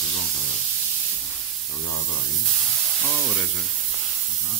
tego, prawda, broń. O, ureży. Aha.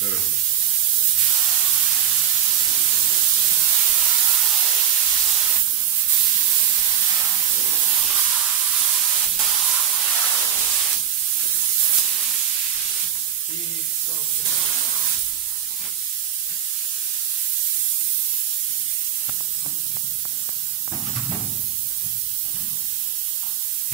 Thank you. broken.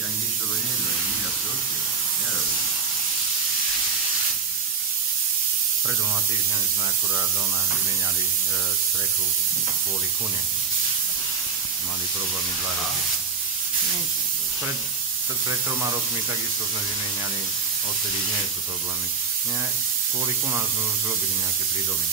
L'anello, ai mila sotto, vero? Pred dvoma týždňami sme akurát doma vymenali e, strechu kvôli kune. Mali problémy dva roky. Pred, pred, pred troma rokmi takisto sme vymenali, odtedy nie sú problémy. Nie, kvôli kunám sme už robili nejaké tri domy.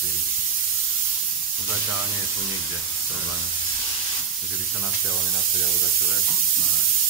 Štyri. Zatiaľ nie sú nikde problémy. Že by sa nasťahovali na sebe, alebo dačo, vieš?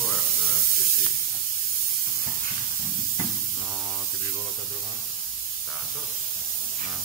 guardate sì. No, ti devo la trovare. Tanto. Ah.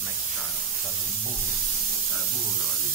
Non è tanto. Tanto burro. È burro la lì.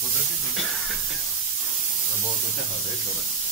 potresti dire. La botta te la vedo,